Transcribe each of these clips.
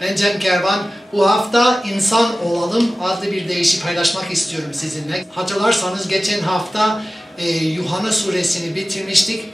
Ben Cem Kervan. Bu hafta insan olalım adlı bir deyişi paylaşmak istiyorum sizinle. Hatırlarsanız geçen hafta e, Yuhanna suresini bitirmiştik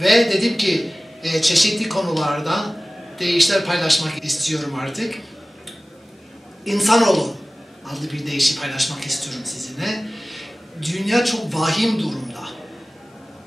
ve dedim ki e, çeşitli konularda deyişler paylaşmak istiyorum artık. İnsan olun adlı bir deyişi paylaşmak istiyorum sizinle. Dünya çok vahim durumda.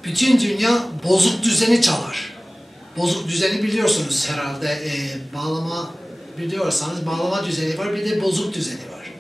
Bütün dünya bozuk düzeni çalar. Bozuk düzeni biliyorsunuz herhalde. E, bağlama biliyorsanız bağlama düzeni var bir de bozuk düzeni var.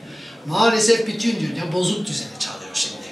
Maalesef bütün dünya bozuk düzeni çalıyor şimdi.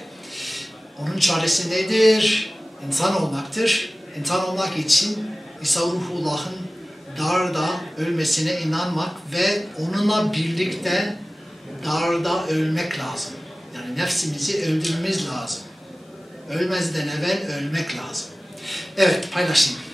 Onun çaresi nedir? İnsan olmaktır. İnsan olmak için İsa Ruhullah'ın darda ölmesine inanmak ve onunla birlikte darda ölmek lazım. Yani nefsimizi öldürmemiz lazım. Ölmezden evvel ölmek lazım. Evet paylaşayım.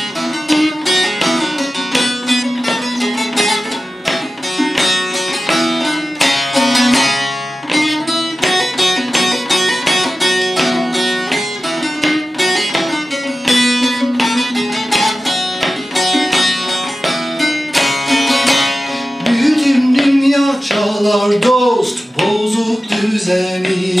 Dünya çalar dost bozuk düzeni.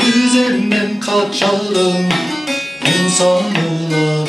Düzenden kaçalım insan olalım.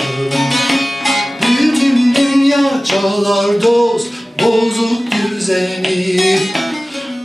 Bütün dünya çalar dost bozuk düzeni.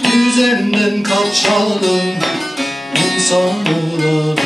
Düzenden kaçalım insan olalım.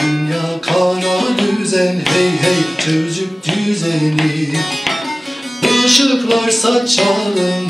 Dünya kara düzen hey hey çocuk düzeni. Işıklar saçalım,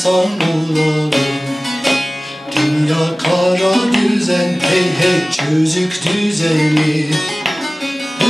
insan olalım Dünya kara düzen, hey hey çözük düzeni.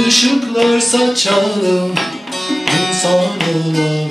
Işıklar saçalım, insan olalım.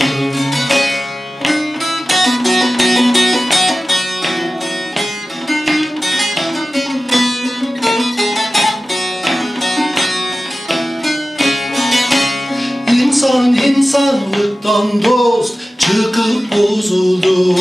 İnsan insanlıktan dost çıkıp bozuldu.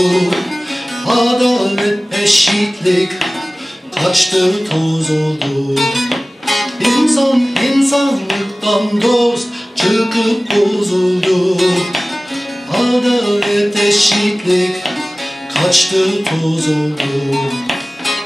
Adalet eşitlik kaçtı toz oldu. İnsan insanlıktan dost çıkıp bozuldu. Adalet eşitlik kaçtı toz oldu.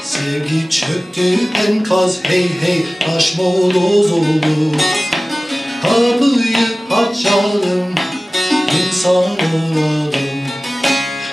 Sevgi çöktü enkaz hey hey taş moloz oldu. Kapıyı açalım, olalım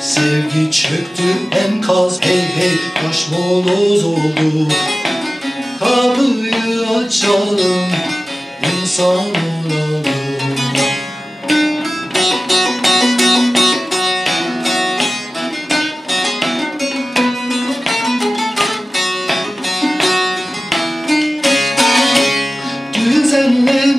Sevgi çöktü enkaz, hey hey taş moloz oldu. Kapıyı açalım, insan olalım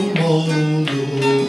tarumar olduk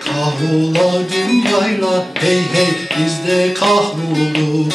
Kahrola dünyayla hey hey biz de kahrolduk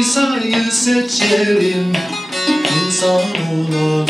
İsa'yı seçelim, insan olalım.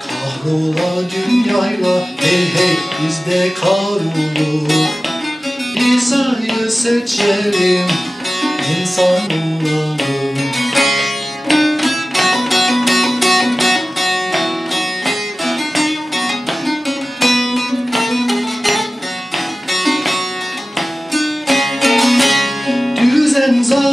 Kahrola dünyayla, hey hey biz de kahrolduk. İsa'yı seçelim, insan olalım.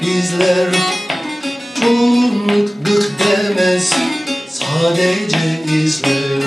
Bizler. Çoğunluk gık demez Sadece izler.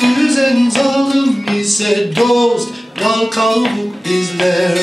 Düzen zalim ise dost Dal kaldık bizler.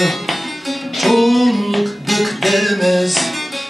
Çoğunluk gık demez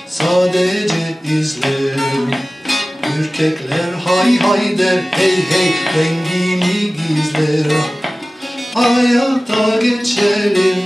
Sadece izler. Ürkekler hay hay der Hey hey rengini gizler. Hayata geçelim,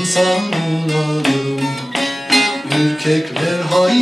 insan olalım.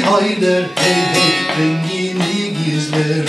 Hayder hey hey rengini gizler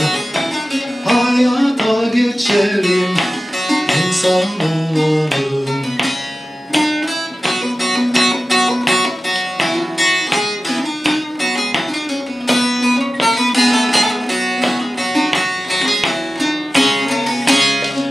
Hayata geçerim insan olalım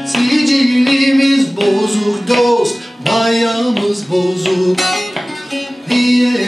Sicilimiz bozuk dost Bayamız bozuk. Diye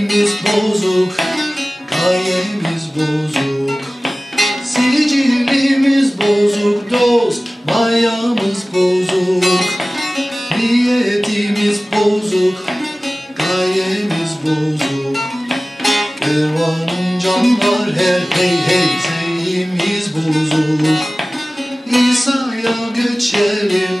İsa'ya geçelim.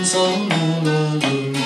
İnsan olalım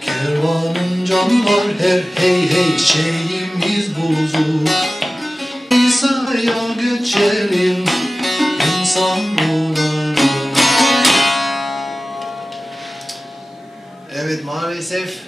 Kervanın canlar her hey hey Şeyimiz bozuk İsa'ya geçelim. İnsan olalım Evet maalesef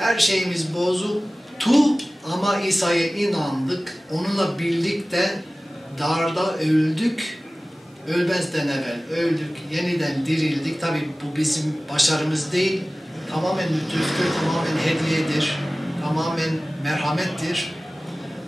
her şeyimiz bozuktu ama İsa'ya inandık. Onunla birlikte darda öldük. Ölmezden evvel öldük, yeniden dirildik. Tabi bu bizim başarımız değil. Tamamen lütuftur, tamamen hediyedir, tamamen merhamettir.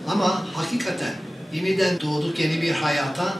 Ama hakikaten yeniden doğduk yeni bir hayata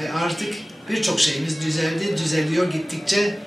ve artık birçok şeyimiz düzeldi, düzeliyor gittikçe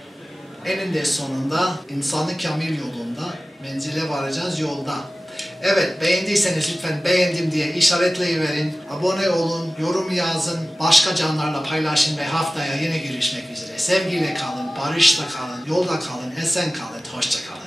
eninde sonunda insanı kamil yolunda menzile varacağız yolda. Evet beğendiyseniz lütfen beğendim diye işaretleyiverin. Abone olun, yorum yazın, başka canlarla paylaşın ve haftaya yine görüşmek üzere. Sevgiyle kalın, barışta kalın, yolda kalın, esen kalın, hoşça kalın.